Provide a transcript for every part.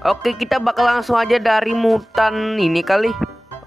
Oke, kita bakal langsung aja dari mutan ini kali.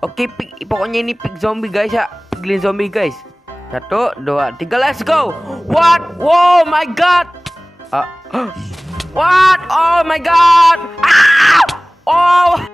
Oke, pig, pokoknya ini pig zombie guys ya. Piglin zombie guys. Satu, dua, tiga, let's go. What? Wow, my god. Ah, what? Oh my god. Ah! Oh.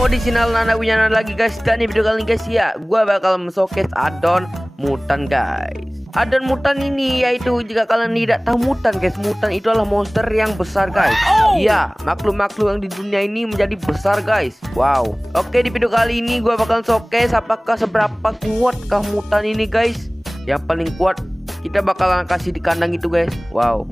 Balik bareng di channel Nana lagi guys. Dan di video kali ini guys. Ya Gua bakal showcase addon mutan guys. Addon mutan ini yaitu jika kalian tidak tahu mutan guys Mutan itu adalah monster yang besar guys. Iya, makhluk-makhluk yang di dunia ini menjadi besar guys. Wow. Oke di video kali ini gua bakal showcase apakah seberapa kuatkah mutan ini guys. Yang paling kuat kita bakalan kasih di kandang itu guys. Wow.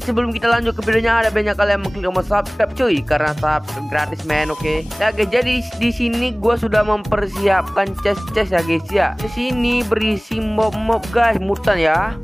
Sebelum kita lanjut ke videonya ada banyak kalian mengklik tombol subscribe cuy. Karena subscribe gratis men oke? Okay? nah guys jadi di sini gua sudah mempersiapkan chest chest ya guys ya. Di sini berisi mob mob guys. Mutan ya.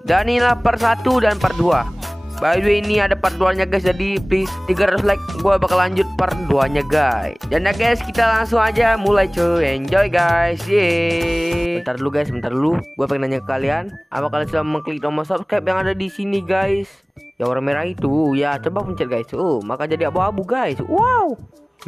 Dan inilah part 1 dan part 2 By the way ini ada part 2 nya guys. Jadi please 300 like Gua bakal lanjut part 2 nya guys. Dan ya guys kita langsung aja mulai cuy. Enjoy guys. Yeay. Bentar dulu guys. Bentar dulu. Gua pengen nanya ke kalian Apa kalian sudah mengklik tombol subscribe yang ada di sini guys? Yang warna merah itu. Ya coba pencet guys. Oh maka jadi abu-abu guys. Wow.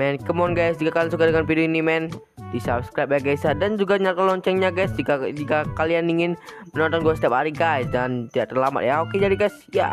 Men, come on guys, jika kalian suka dengan video ini men, di subscribe ya guys. Dan juga nyalakan loncengnya guys jika jika kalian ingin menonton gue setiap hari guys. Dan tidak terlambat ya. Oke jadi guys, ya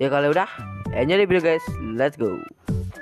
Ya kalau udah, enjoy video guys. Let's go.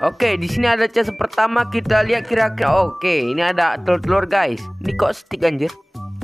Oke, di sini ada chest pertama kita lihat kira-kira. Oke, ini ada telur-telur guys. Ini kok stick anjir.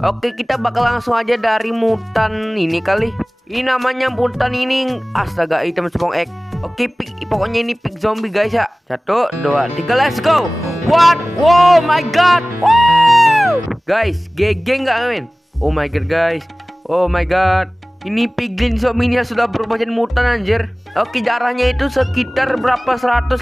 Oke, kita bakal langsung aja dari mutan ini kali. Ini namanya mutan ini astaga item spawn egg. Oke, pig, pokoknya ini pig zombie guys ya. Satu, dua, tiga, let's go. What? Wow, my god. Wow. Guys, GG nggak men? Oh my god guys. Oh my god. Ini piglin Sominia sudah berubah jadi mutan anjir. Oke, darahnya itu sekitar berapa 150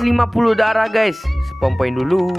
darah, guys. Spawn point dulu.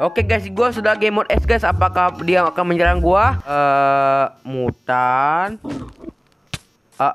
Oke, guys, gua sudah game mode S, guys. Apakah dia akan menyerang gua? Eh, uh, mutan. Uh.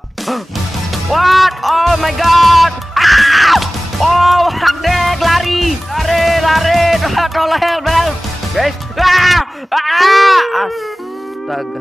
What? Oh my god. Ah! Oh, dek lari. Lari, lari. Tolong help, help. Guys. Ah! Ah! Astaga.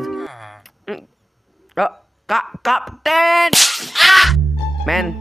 Oh. Kak, kapten. Ah! Men,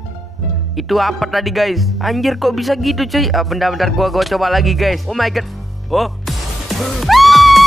itu apa tadi guys? Anjir kok bisa gitu cuy? Ah, bentar-bentar gua gua coba lagi guys. Oh my god. Oh.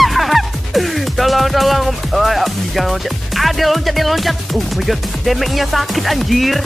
tolong tolong. Oh, jangan loncat. Ah, dia loncat, dia loncat. Oh my god. Damage-nya sakit anjir.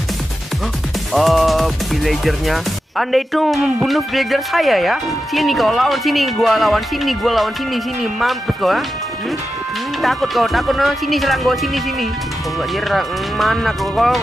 Oh, villagernya. Anda itu membunuh villager saya ya? Sini kau lawan sini, gua lawan sini, gua lawan sini, sini. Mampus kau ya? Hmm? Hmm, takut kau, takut no. Sini serang gua sini sini. Kau nggak nyerang, hmm, mana kau kau?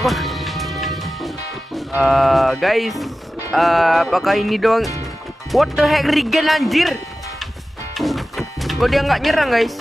Uh, guys, uh, apakah ini doang? What the heck, Regen anjir? Kok dia nggak nyerang guys?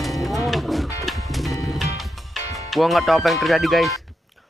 Gua nggak tahu apa yang terjadi guys.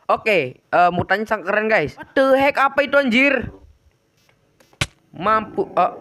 Oke, okay, uh, mutannya sangat keren guys. What the heck, apa itu anjir? Mampu. Uh,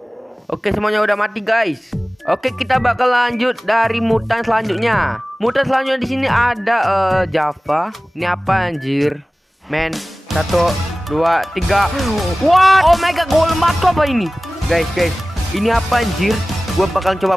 Oke, okay, semuanya udah mati guys. Oke, kita bakal lanjut dari mutan selanjutnya. Mutan selanjutnya di sini ada uh, Java. Ini apa anjir? Men, satu, dua, tiga. What? Oh my god, gol matu apa ini? Guys, guys, ini apa anjir? Gua bakal coba.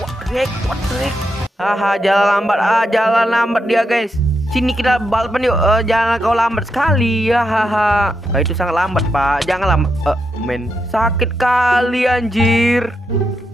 What the? What the? Haha, jalan lambat. Ah, jalan lambat dia guys. Sini kita balapan yuk. Uh, jangan kau lambat sekali ya. Haha. Kau itu sangat lambat pak. Jangan lambat. Uh, men, sakit kali anjir.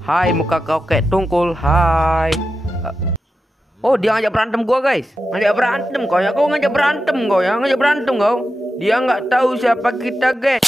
Hai muka kau kayak tungkul. Hai. Oh dia ngajak berantem gua guys. Ngajak berantem kau ya. Kau ngajak berantem kau ya. Ngajak berantem kau. Dia nggak tahu siapa kita guys.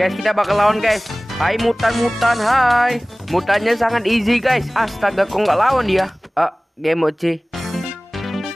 Guys kita bakal lawan guys. Hai mutan-mutan. Hai. Mutannya sangat easy guys. Astaga kok nggak lawan dia. Uh, game mode C.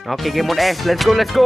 Oke game mode S, let's go, let's go.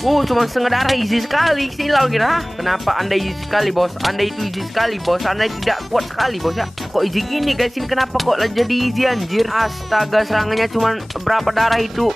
Uh, cuma setengah darah easy sekali silau kira. Kenapa anda easy sekali bos? Anda itu easy sekali bos. Anda tidak kuat sekali bos ya. Kok easy gini guys? Ini kenapa kok jadi easy anjir? Astaga serangannya cuma berapa darah itu?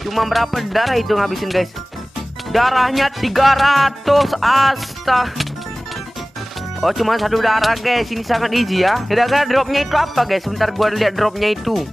Cuma berapa darah itu ngabisin guys? Darahnya 300 Astaga. Oh cuma satu darah guys. Ini sangat easy ya. Kira-kira dropnya itu apa guys? Sebentar gua lihat dropnya itu.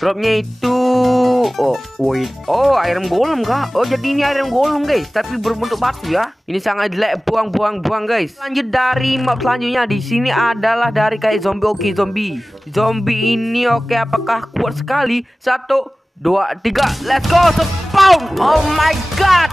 Dropnya itu Oh, wait. Oh, iron golem kah? Oh, jadi ini iron golem guys, tapi berbentuk batu ya. Ini sangat jelek. Buang, buang, buang guys. Lanjut dari map selanjutnya. Di sini adalah dari kayak zombie. Oke, zombie. Zombie ini oke. apakah kuat sekali? Satu, dua, tiga. Let's go. Spawn. Oh my god.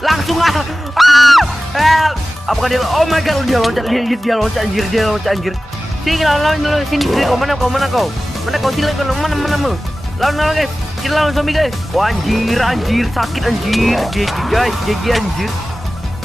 Langsung ah. ah help. Apakah dia? Oh my god, dia loncat, dia, dia loncat anjir, dia loncat anjir. Sini lawan lawan dulu sini sini kau mana kau mana kau mana kau sini kau mana mana mana lawan lawan guys. Kita lawan zombie guys. Wah, anjir anjir. Sakit anjir. GG guys. GG anjir.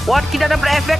What? Kita dapat efek?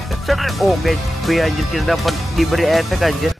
Oh guys. Gue anjir. Kita dapat diberi efek anjir.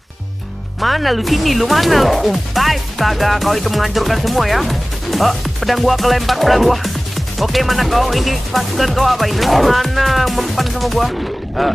Mana lu? Sini lu mana lu? Umpai astaga. Kau itu menghancurkan semua ya. Oh pedang gua kelempar pedang gua. Oke mana kau? Ini pasukan kau apa ini? Mana mempan sama gua? Uh,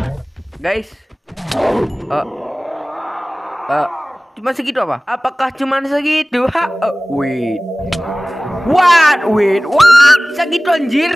guys. Uh, Uh, cuma segitu apa? Apakah cuma segitu? Ha? Uh, wait. What? Wait. What? Segitu anjir.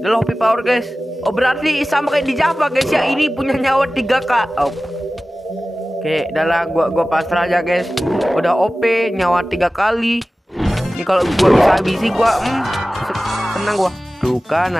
The Hopi Power guys. Oh berarti sama kayak di Java guys ya. Ini punya nyawa 3k. Oh. Oke, okay, lah gua gua pasrah aja guys. Udah OP nyawa tiga kali. Ini kalau gua bisa habisi gua hmm, senang gua. Tuh kan.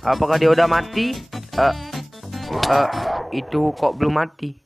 Apakah dia udah mati? Eh uh, uh, itu kok belum mati?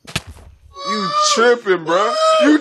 You tripping, bro. You.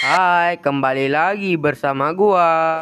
Hai, kembali lagi bersama gua.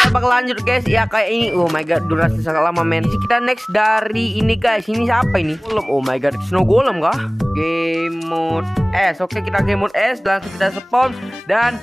Kita bakal lanjut guys. Ya kayak ini. Oh my god durasi sangat lama men. Kita next dari ini guys. Ini siapa ini? Golem. Oh my god Snow Golem kah? Game mode S. Oke kita game mode S Langsung kita spawn Dan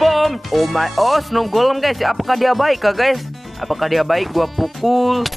Boom Oh my Oh Snow Golem guys. Apakah dia baik kah guys? Apakah dia baik? Gua pukul.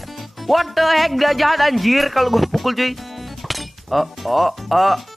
What the heck? Dia jahat anjir Kalau gua pukul cuy. Oh oh oh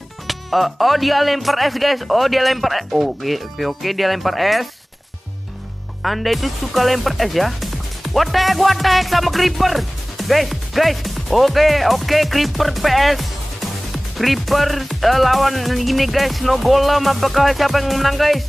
Uh, oh dia lempar es guys. Oh dia lempar es. Oh, oke okay, oke okay, dia lempar es. Anda itu suka lempar es ya? What the heck, what the heck sama creeper. Guys, guys. Oke, okay, oke okay, creeper PS. Creeper uh, lawan ini guys, no golem apakah siapa yang menang guys?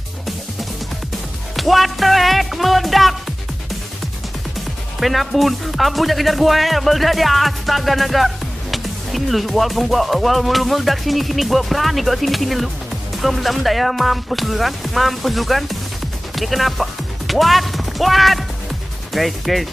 What the heck meledak. Penapun, ampun jangan kejar gue ya, meledak dia astaga naga sini lu walaupun gua walaupun lu meledak sini sini gua berani kok sini sini lu kau meledak meledak ya mampus lu kan mampus lu kan ini kenapa what what guys guys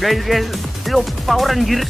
guys guys lu power anjir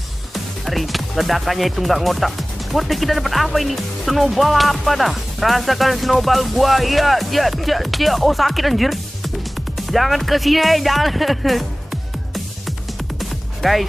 hari ledakannya itu nggak ngotak What kita dapat apa ini? Snowball apa dah? Rasakan snowball gua. Iya, iya, iya, iya. Oh sakit anjir. Jangan ke sini, jangan. guys,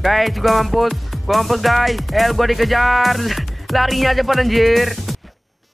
guys juga mampus. Gua guys. El gua dikejar. Larinya pada anjir.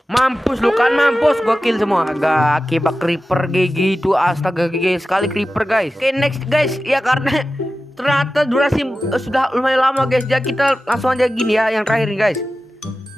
Mampus lu kan mampus gua kill semua. Agak akibat creeper gigi itu astaga gigi sekali creeper guys. Oke okay, next guys ya karena ternyata durasi uh, sudah lumayan lama guys. Jadi kita langsung aja gini ya yang terakhir guys.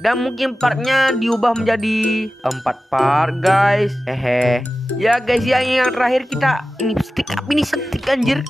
Dan mungkin partnya diubah menjadi empat part guys. Hehe. Ya guys yang yang terakhir kita ini stick up ini stick anjir.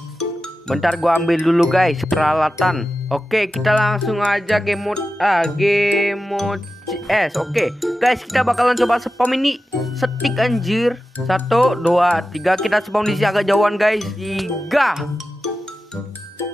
Bentar gua ambil dulu guys peralatan. Oke, kita langsung aja game mode ah game mode CS. Oke, guys kita bakalan coba spam ini setik anjir. Satu, dua, tiga. Kita spam di sini agak jauhan guys. Tiga.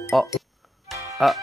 Oh. Ah.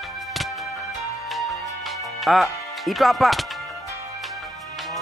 Ah, itu apa?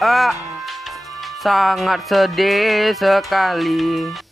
Ah. Sangat sedih sekali.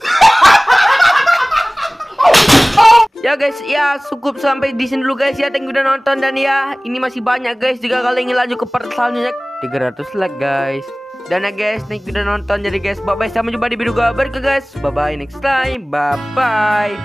Ya guys, ya cukup sampai di sini dulu guys ya. Thank you udah nonton dan ya, ini masih banyak guys. Jika kalian ingin lanjut ke part selanjutnya 300 like guys. Dan ya guys, thank you udah nonton. Jadi guys, bye bye. Sampai jumpa di video gue berikut guys. Bye bye next time. Bye bye.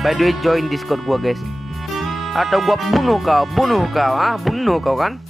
By the way, join Discord gua guys. Atau gua bunuh kau, bunuh kau, ah, bunuh kau kan?